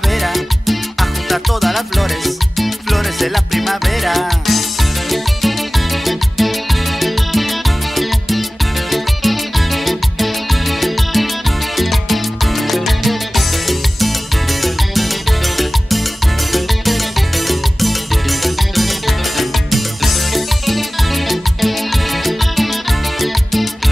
primavera, a juntar todas las flores, flores de la primavera.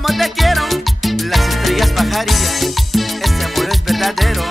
Como te quiero. Las estrellas bajarían, este amor es verdadero.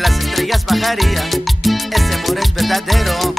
Las estrellas bajarían, este amor es verdadero.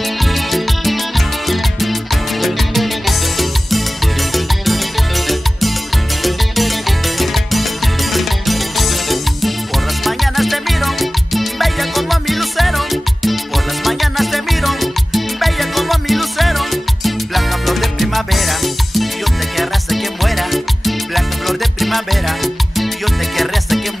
second